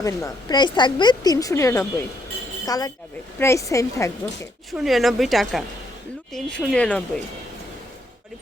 পাবেন না। প্রাইস থাকবে তিনশো নিরানব্বই। কালার যাবে। প্রাইস সেম থাকবে ওকে তিনশো নিরানব্বই টাকা। তিনশো নিরানব্বই।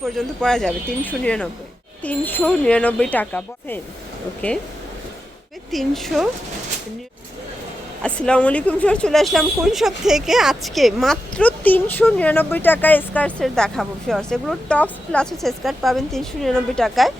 পর্যন্ত পরা যাবে তিনশো নিরানব্বই। তিনশো নিরানব্বই টাকা সেম ওকে তিনশো আসসালামু আলাইকুম স্যার চলে আসলাম কোন সব থেকে? আজকে মাত্র তিনশো নিরানব্বই টাকায় স্কার্টসের দেখাবো ফিওর্স এগুলো টপস প্লাস হচ্ছে স্কার্ট পাবেন তিনশো নিরানব্বই টাকায়।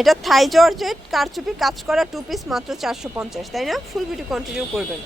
এটা থাই জর্জেট কারচুপি কাজ করা টু পিস মাত্র চারশো পঞ্চাশ, তাই না? ফুল ভিডিও কন্টিনিউ করবেন।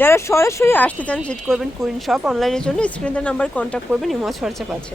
যারা সরাসরি আসতে চান ভিজিট করবেন কুইন শপ অনলাইনের জন্য। স্ক্রিনের নাম্বার কন্ট্যাক্ট করবেন, ইমো খরচা পাচ্ছে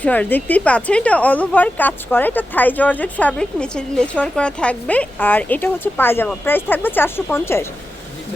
শিওর দেখতেই পাচ্ছেন, এটা অল ওভার কাজ করা। এটা থাই জর্জেট ফ্যাব্রিক নিচে লেচওয়ার করা থাকবে। আর এটা হচ্ছে পায়জামা। প্রাইস থাকবে চারশো পঞ্চাশ।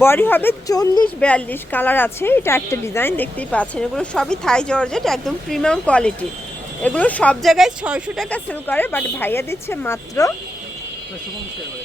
বডি হবে চল্লিশ, বিয়াল্লিশ কালার আছে। এটা একটা ডিজাইন দেখতেই পাচ্ছেন। এগুলো সবই থাই জর্জেট একদম প্রিমিয়াম কোয়ালিটি এগুলো সব জায়গায় ছয়শো টাকা সেল করে বাট ভাইয়া দিচ্ছে মাত্র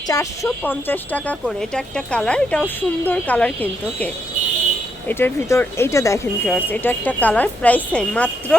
চারশো পঞ্চাশ টাকা করে। এটা একটা কালার এটাও সুন্দর কালার কিন্তু ওকে এটার ভিতর, এইটা দেখেন ফিয়ার্স এটা একটা কালার প্রাইস সেম মাত্র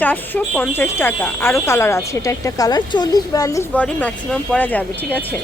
চারশো পঞ্চাশ টাকা। আরও কালার আছে, এটা একটা কালার চল্লিশ, বিয়াল্লিশ বডি ম্যাক্সিমাম পরা যাবে, ঠিক আছে?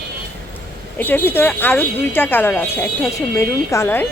এটার ভিতরে আরও দুইটা কালার আছে। একটা হচ্ছে মেরুন কালার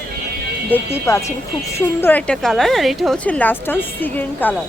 দেখতেই পাচ্ছেন খুব সুন্দর একটা কালার আর এটা হচ্ছে last on sea green colour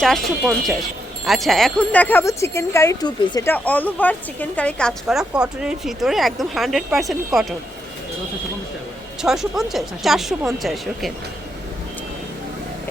চারশো পঞ্চাশ। আচ্ছা এখন দেখাবো চিকেন কারি টু পিস এটা অল ওভার চিকেন কারি কাজ করা কটনের ভিতরে একদম হান্ড্রেড পার্সেন্ট কটন ছশো পঞ্চাশ? চারশো পঞ্চাশ ওকে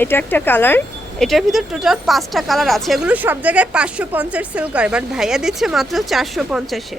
এটা একটা কালার। এটার ভিতর টোটাল পাঁচটা কালার আছে। এগুলো সব জায়গায় পাঁচশো পঞ্চাশ সেল করে বাট ভাইয়া দিচ্ছে মাত্র চারশো পঞ্চাশে।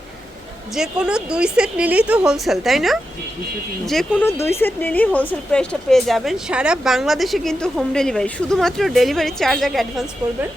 যে কোনো দুই সেট নিলেই তো হোলসেল তাই না? যে কোনো দুই সেট নিলেই হোলসেল প্রাইসটা পেয়ে যাবেন। সারা বাংলাদেশে কিন্তু হোম ডেলিভারি শুধুমাত্র ডেলিভারি চার্জ আগে অ্যাডভান্স করবেন,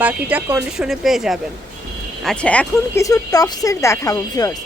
বাকিটা কন্ডিশনে পেয়ে যাবেন। আচ্ছা এখন কিছু টপ সেট দেখাবো ভিউয়ার্স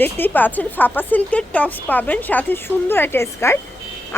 দেখতেই পাচ্ছেন, ফাপা সিল্কের টপস পাবেন, সাথে সুন্দর একটা স্কার্ট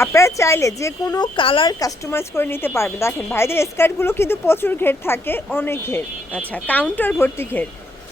আপনারা চাইলে যে কোনো কালার কাস্টমাইজ করে নিতে পারবেন। দেখেন, ভাইদের স্কার্টগুলো কিন্তু প্রচুর ঘের থাকে, অনেক ঘের। আচ্ছা কাউন্টার ভর্তি ঘের।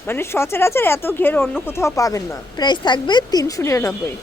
মানে সচরাচর এত ঘের অন্য কোথাও পাবেন না। প্রাইস থাকবে তিনশো নিরানব্বই।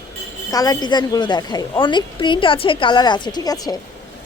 কালার ডিজাইনগুলো দেখাই। অনেক প্রিন্ট আছে কালার আছে, ঠিক আছে?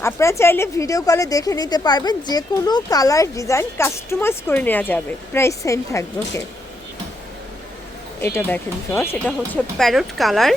আপনারা চাইলে ভিডিও কলে দেখে নিতে পারবেন, যে কোনো কালার ডিজাইন কাস্টমাইজ করে নেওয়া যাবে। প্রাইস সেম থাকবে ওকে এটা দেখেন সস এটা হচ্ছে প্যারট কালার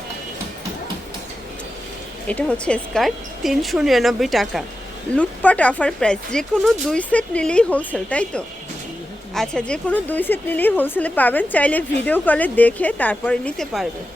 এটা হচ্ছে স্কার্ট তিনশো নিরানব্বই টাকা। লুটপাট অফার প্রাইস যে কোনো দুই সেট নিলেই হোলসেল তাই তো? আচ্ছা যে কোনো দুই সেট নিলেই হোলসেলে পাবেন, চাইলে ভিডিও কলে দেখে তারপরে নিতে পারবেন।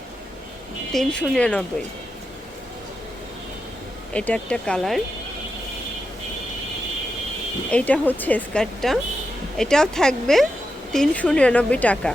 তিনশো নিরানব্বই এটা একটা কালার এইটা হচ্ছে স্কার্টটা এটাও থাকবে তিনশো নিরানব্বই টাকা।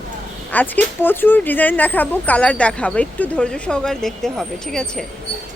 আজকে প্রচুর ডিজাইন দেখাবো কালার দেখাবো। একটু ধৈর্য সহকারে দেখতে হবে, ঠিক আছে?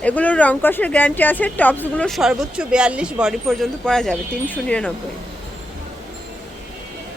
এগুলোর রং কষের গ্যারান্টি আছে টপসগুলো সর্বোচ্চ বিয়াল্লিশ বডি পর্যন্ত পরা যাবে তিনশো নিরানব্বই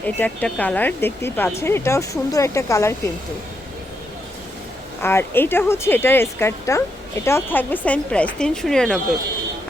এটা একটা কালার, দেখতেই পাচ্ছেন, এটাও সুন্দর একটা কালার কিন্তু। আর এইটা হচ্ছে এটার স্কার্টটা, এটাও থাকবে সেম প্রাইস তিনশো নিরানব্বই।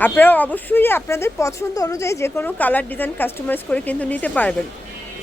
আপনারা অবশ্যই আপনাদের পছন্দ অনুযায়ী যে কোনো কালার ডিজাইন কাস্টমাইজ করে কিন্তু নিতে পারবেন।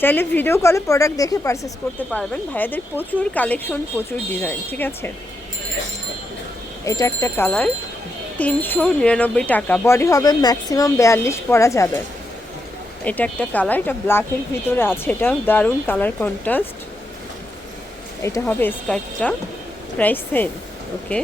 চাইলে ভিডিও কলে প্রোডাক্ট দেখে পারচেস করতে পারবেন। ভাইয়াদের প্রচুর কালেকশন প্রচুর ডিজাইন ঠিক আছে? এটা একটা কালার, তিনশো নিরানব্বই টাকা। বডি হবে ম্যাক্সিমাম বিয়াল্লিশ পরা যাবে। এটা একটা কালার, এটা ব্ল্যাকের ভিতরে আছে, এটাও দারুণ কালার কন্ট্রাস্ট এটা হবে স্কার্টটা প্রাইস সেম ওকে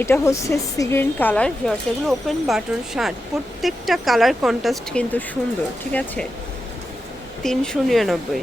এটা হচ্ছে সিগ্রিন কালার ভিউয়ার্স এগুলো ওপেন বাটন শার্ট প্রত্যেকটা কালার কন্ট্রাস্ট কিন্তু সুন্দর, ঠিক আছে? তিনশো নিরানব্বই।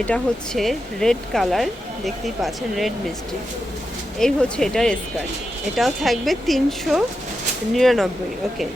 এটা হচ্ছে রেড কালার, দেখতেই পাচ্ছেন রেড মিষ্টি। এই হচ্ছে এটার স্কার্ট এটাও থাকবে তিনশো নিরানব্বই ওকে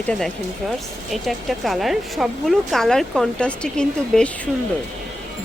এটা দেখেন ফার্স এটা একটা কালার সবগুলো কালার কন্ট্রাস্টই কিন্তু বেশ সুন্দর।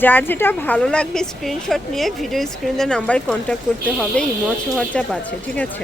যার যেটা ভালো লাগবে স্ক্রিনশট নিয়ে ভিডিও স্ক্রিনের নাম্বারে কন্ট্যাক্ট করতে হবে, ইমো হোয়াটসঅ্যাপ আছে, ঠিক আছে?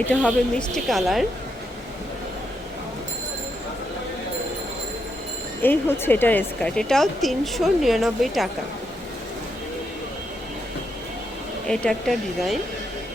এটা হবে মিষ্টি কালার এই হচ্ছে এটার স্কার্ট এটাও তিনশো নিরানব্বই টাকা। এটা একটা ডিজাইন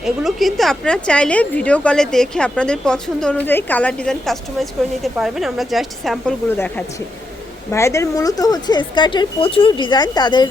এগুলো কিন্তু আপনারা চাইলে ভিডিও কলে দেখে আপনাদের পছন্দ অনুযায়ী কালার ডিজাইন কাস্টমাইজ করে নিতে পারবেন। আমরা জাস্ট স্যাম্পলগুলো দেখাচ্ছি। ভাইদের মূলত হচ্ছে স্কার্টের প্রচুর ডিজাইন তাদের,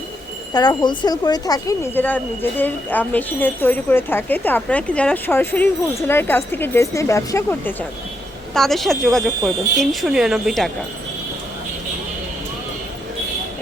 তারা হোলসেল করে থাকে, নিজেরা নিজেদের মেশিনে তৈরি করে থাকে। তো আপনারা যারা সরাসরি হোলসেলারের কাছ থেকে ড্রেস নিয়ে ব্যবসা করতে চান, তাদের সাথে যোগাযোগ করবেন। তিনশো নিরানব্বই টাকা।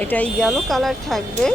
এটা ইয়েলো কালার থাকবে।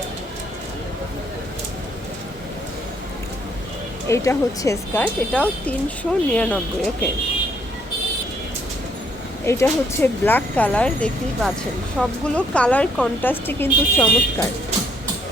এইটা হচ্ছে স্কার্ট, এটাও তিনশো নিরানব্বই, ওকে। এটা হচ্ছে ব্ল্যাক কালার, দেখতেই পাচ্ছেন। সবগুলো কালার কন্ট্রাস্টে কিন্তু চমৎকার।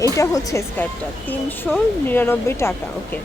এটা হচ্ছে স্কার্টটা, তিনশো নিরানব্বই টাকা, ওকে।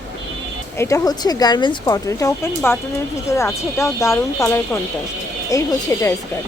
এটা হচ্ছে গার্মেন্টস কটন, এটা ওপেন বাটনের ভিতরে আছে, এটাও দারুণ কালার কন্ট্রাস্ট। এই হচ্ছে এটা স্কার্ট,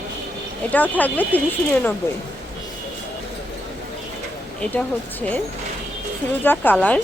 এটাও থাকবে তিনশো নিরানব্বই। এটা হচ্ছে ফিরোজা কালার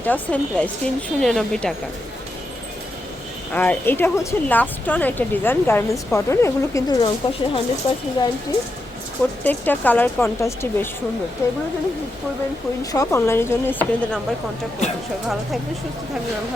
এটাও সেম প্রাইস তিনশো নিরানব্বই টাকা। আর এটা হচ্ছে লাস্ট টন একটা ডিজাইন গার্মেন্টস কটন এগুলো কিন্তু রং কষের হান্ড্রেড পার্সেন্ট গ্যারান্টি প্রত্যেকটা কালার কন্ট্রাস্টই বেশ সুন্দর। তো এগুলোর জন্য হিট করবেন কুইন শপ অনলাইনের জন্য স্ক্রিনের নাম্বার কন্ট্যাক্ট করবেন। সব ভালো থাকবেন, সুস্থ থাকবেন, আল্লাহ